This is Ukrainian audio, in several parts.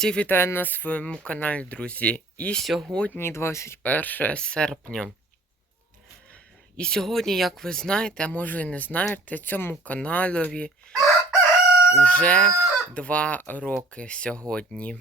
Усіх вітаю на своєму каналі, друзі. І сьогодні 21 серпня. І сьогодні, як ви знаєте, а може і не знаєте, цьому каналові вже 2 роки сьогодні.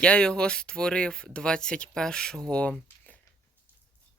Я його створив 21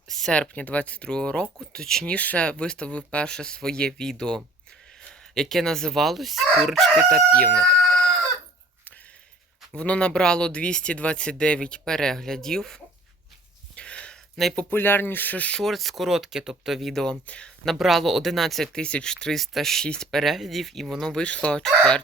серпня 22 року, точніше виставив перше своє відео, яке називалось Курочки та півник. Воно набрало 229 переглядів. Найпопулярніше шортс, коротке, тобто відео, набрало 11 306 переглядів, і воно вийшло 4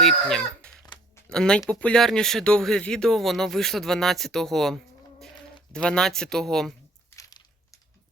липня. Найпопулярніше довге відео воно вийшло 12, 12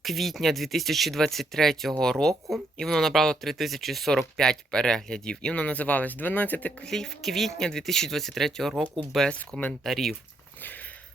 квітня 2023 року, і воно набрало 3045 переглядів. І воно називалось 12 кві- квітня 2023 року без коментарів.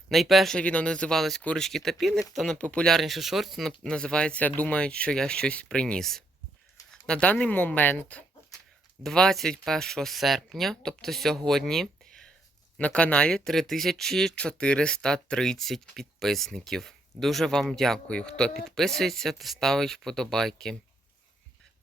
Найперше відео називалось Курочки та півник, та найпопулярніше шорт називається Думають, що я щось приніс. На даний момент, 21 серпня, тобто сьогодні, на каналі 3430 підписників. Дуже вам дякую, хто підписується та ставить вподобайки.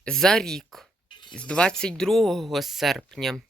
За рік, з 22 серпня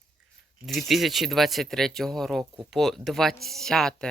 2023 року по 20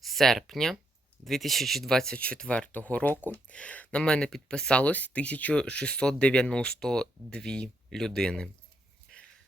серпня 2024 року на мене підписалось 1692 людини.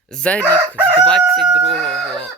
За рік, з 22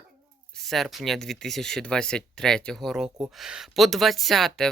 серпня 2023 року по 20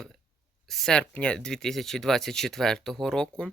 серпня 2024 року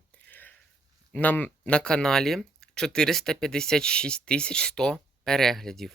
на, на каналі 456 100 переглядів.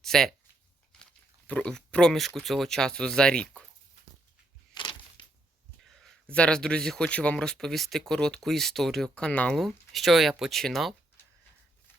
Це в проміжку цього часу за рік. Зараз, друзі, хочу вам розповісти коротку історію каналу, що я починав,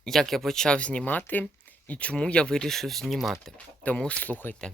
як я почав знімати і чому я вирішив знімати. Тому слухайте.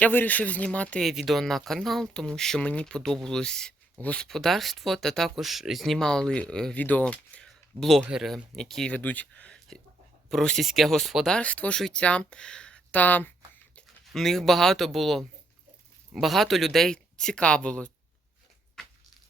Я вирішив знімати відео на канал, тому що мені подобалось господарство, та також знімали е, відео блогери, які ведуть про сільське господарство життя. Та в них багато було, багато людей цікавило.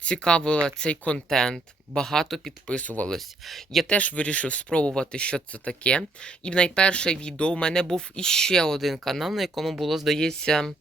Цікавило цей контент, багато підписувалось. Я теж вирішив спробувати, що це таке. І в найперше відео у мене був іще один канал, на якому було, здається,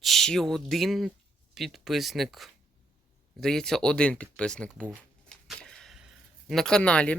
чи один підписник. Здається, один підписник був. На каналі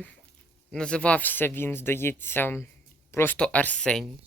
називався він, здається, просто Арсеній.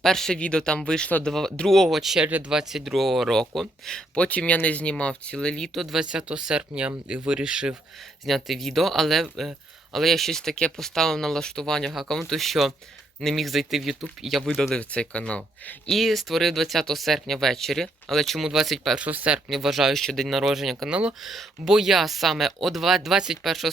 Перше відео там вийшло 2 червня 22 року. Потім я не знімав ціле літо, 20 серпня вирішив зняти відео, але, е, але я щось таке поставив на налаштуваннях аккаунту, що не міг зайти в YouTube, і я видалив цей канал. І створив 20 серпня ввечері. Але чому 21 серпня вважаю, що день народження каналу? Бо я саме о 21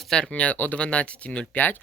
серпня о 12.05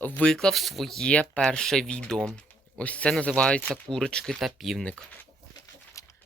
виклав своє перше відео. Ось це називається Курочки та півник.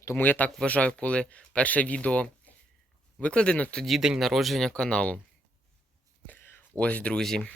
Тому я так вважаю, коли перше відео викладено, тоді день народження каналу. Ось, друзі.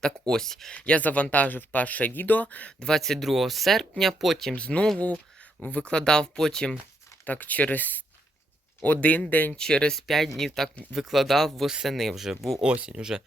Так ось, я завантажив перше відео 22 серпня, потім знову викладав, потім так через один день, через 5 днів так викладав восени вже, бо осінь вже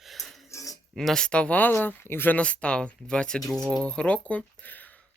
наставала і вже настав 22-го року.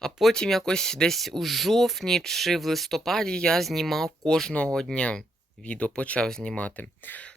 А потім якось десь у жовтні чи в листопаді я знімав кожного дня. Відео почав знімати.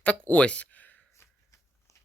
Так ось,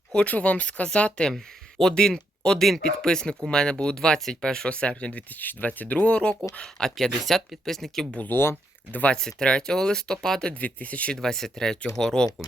хочу вам сказати, один, один підписник у мене був 21 серпня 2022 року, а 50 підписників було 23 листопада 2023 року.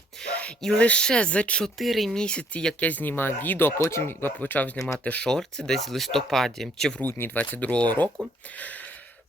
І лише за 4 місяці, як я знімав відео, а потім я почав знімати шорти десь в листопаді чи в грудні 22 року,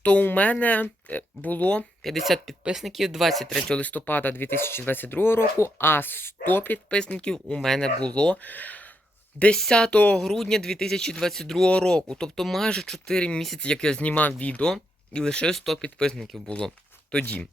то у мене е, було 50 підписників 23 листопада 2022 року, а 100 підписників у мене було 10 грудня 2022 року. Тобто майже 4 місяці, як я знімав відео, і лише 100 підписників було тоді.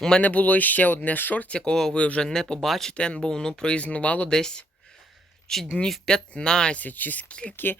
У мене було ще одне шорт, якого ви вже не побачите, бо воно проіснувало десь чи днів 15, чи скільки.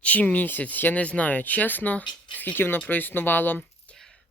чи місяць, я не знаю, чесно, скільки воно проіснувало.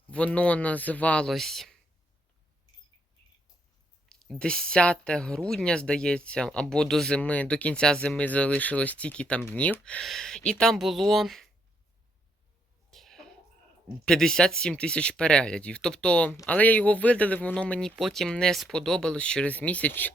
Воно називалось 10 грудня, здається, або до зими, до кінця зими залишилось стільки там днів. І там було 57 тисяч переглядів. Тобто, але я його видалив, воно мені потім не сподобалось через місяць,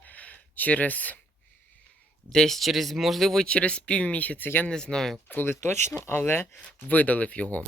через десь через, можливо, і через півмісяця. Я не знаю, коли точно, але видалив його.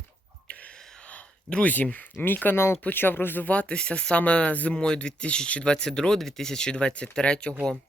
Друзі, мій канал почав розвиватися саме зимою 2022-2023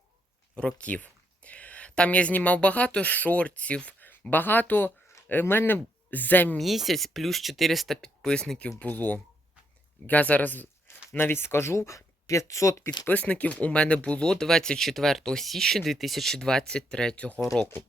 років. Там я знімав багато шортів, багато. У мене за місяць плюс 400 підписників було. Я зараз навіть скажу, 500 підписників у мене було 24 січня 2023 року.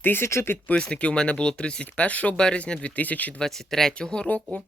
1000 підписників у мене було 31 березня 2023 року.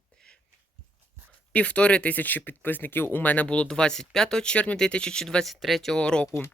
Півтори тисячі підписників у мене було 25 червня 2023 року.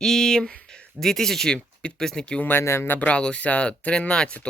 І 2000 підписників у мене набралося 13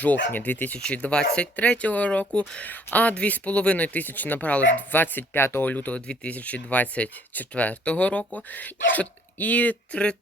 жовтня 2023 року, а 2,5 тисячі набралось 25 лютого 2024 року. І, чот- і 3,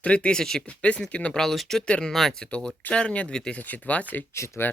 3 тисячі підписників набралось 14 червня 2024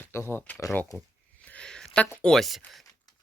року. Так ось,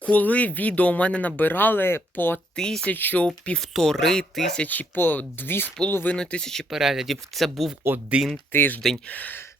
коли відео у мене набирали по тисячу, півтори тисячі, по дві з половиною тисячі переглядів, це був один тиждень.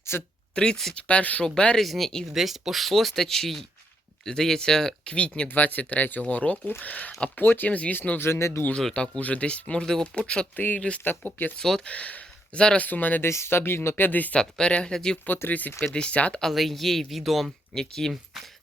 Це 31 березня і десь по 6 чи, здається, квітня 23-го року. А потім, звісно, вже не дуже так, уже десь, можливо, по 400, по 500. Зараз у мене десь стабільно 50 переглядів, по 30-50, але є відео, які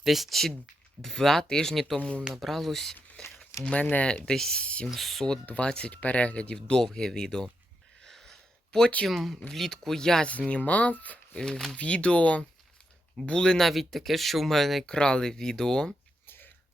десь чи два тижні тому набралось у мене десь 720 переглядів, довге відео. Потім влітку я знімав е, відео. Були навіть таке, що в мене крали відео.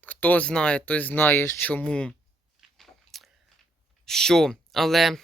Хто знає, той знає, чому. Що, але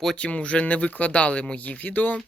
потім вже не викладали мої відео,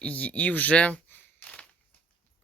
і, і вже.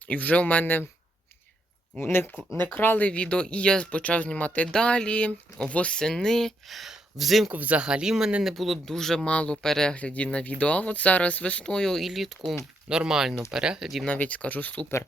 І вже у мене не, не крали відео, і я почав знімати далі, восени. Взимку взагалі в мене не було дуже мало переглядів на відео. А от зараз весною і літку нормально переглядів, навіть скажу супер.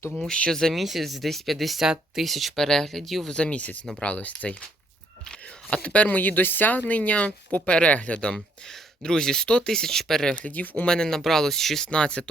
Тому що за місяць десь 50 тисяч переглядів за місяць набралось цей. А тепер мої досягнення по переглядам. Друзі, 100 тисяч переглядів у мене набралось 16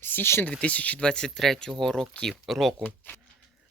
січня 2023 років, року.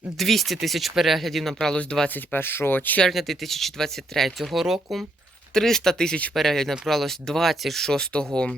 200 тисяч переглядів набралось 21 червня 2023 року. 300 тисяч переглядів набралось 26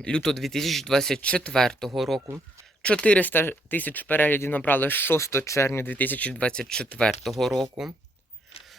лютого 2024 року. 400 тисяч переглядів набралось 6 червня 2024 року.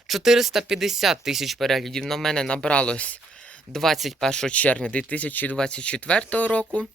450 тисяч переглядів на мене набралось 21 червня 2024 року.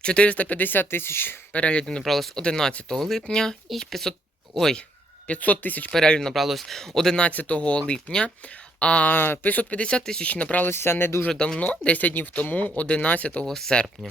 450 тисяч переглядів набралось 11 липня і 500, ой, 500 тисяч переглядів набралось 11 липня. А 550 тисяч набралося не дуже давно, 10 днів тому, 11 серпня.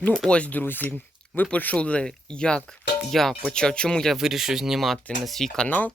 Ну ось, друзі, ви почули, як я почав, чому я вирішив знімати на свій канал,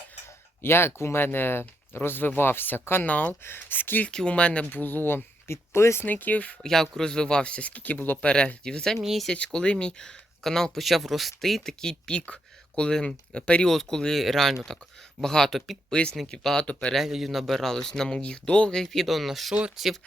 як у мене розвивався канал, скільки у мене було підписників, як розвивався, скільки було переглядів за місяць, коли мій канал почав рости, такий пік, коли період, коли реально так багато підписників, багато переглядів набиралось на моїх довгих відео, на шортів.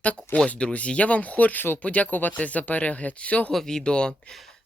Так ось, друзі, я вам хочу подякувати за перегляд цього відео.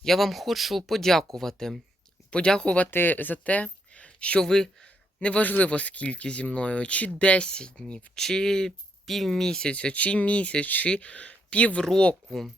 Я вам хочу подякувати. Подякувати за те, що ви неважливо скільки зі мною, чи 10 днів, чи півмісяця, чи місяць, чи півроку,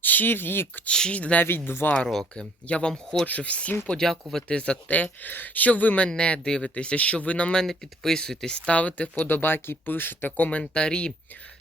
чи рік, чи навіть два роки. Я вам хочу всім подякувати за те, що ви мене дивитеся, що ви на мене підписуєтесь, ставите вподобайки, пишете коментарі.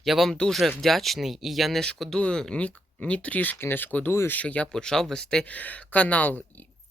Я вам дуже вдячний і я не шкодую ні, ні трішки не шкодую, що я почав вести канал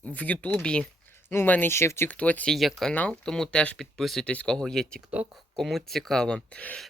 в Ютубі. Ну, у мене ще в Тіктоці є канал, тому теж підписуйтесь, кого є Тікток, кому цікаво.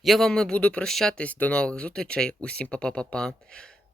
Я вами буду прощатись. До нових зустрічей. Усім па-па-па-па.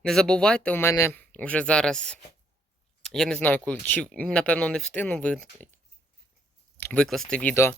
Не забувайте, у мене вже зараз. Я не знаю, коли. Чи напевно не встигну ви... викласти відео.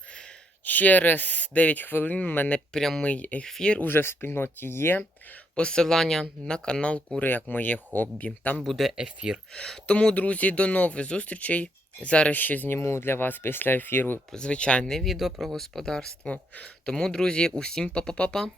Через 9 хвилин у мене прямий ефір. Уже в спільноті є посилання на канал Кури як моє хобі. Там буде ефір. Тому, друзі, до нових зустрічей. Зараз ще зніму для вас після ефіру звичайне відео про господарство. Тому, друзі, усім па-па-па-па.